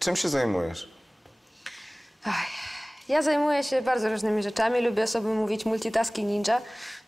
Czym się zajmujesz? Ja zajmuję się bardzo różnymi rzeczami. Lubię sobie mówić multitasking ninja,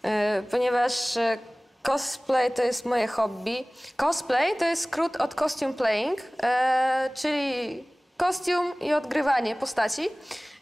e, ponieważ e, cosplay to jest moje hobby. Cosplay to jest skrót od costume playing, e, czyli kostium i odgrywanie postaci.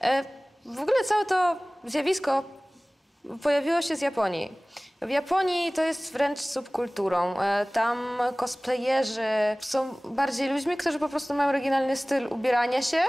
E, w ogóle całe to zjawisko pojawiło się z Japonii. W Japonii to jest wręcz subkulturą. E, tam cosplayerzy są bardziej ludźmi, którzy po prostu mają oryginalny styl ubierania się.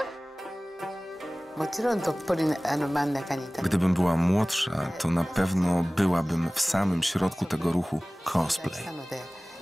Gdybym była młodsza, to na pewno byłabym w samym środku tego ruchu cosplay.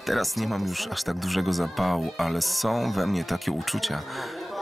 Teraz nie mam już aż tak dużego zapału, ale są we mnie takie uczucia,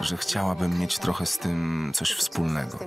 że chciałabym mieć trochę z tym coś wspólnego.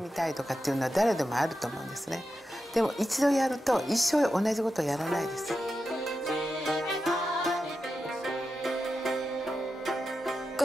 てみたいとかっていうのは誰でもあると思うんですねでも一度やると一生同じことをやらないです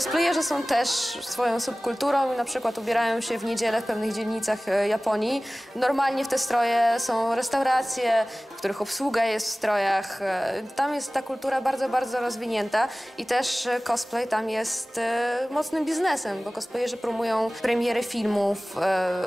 Cosplayerzy są też swoją subkulturą i na przykład ubierają się w niedzielę w pewnych dzielnicach e, Japonii. Normalnie w te stroje są restauracje, w których obsługa jest w strojach. E, Tam jest ta kultura bardzo, bardzo rozwinięta i też e, cosplay tam jest e, mocnym biznesem, bo cosplayerzy promują premiery filmów, e,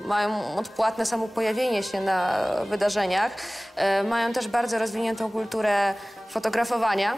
mają odpłatne samo pojawienie się na wydarzeniach. E, Mają też bardzo rozwiniętą kulturę fotografowania.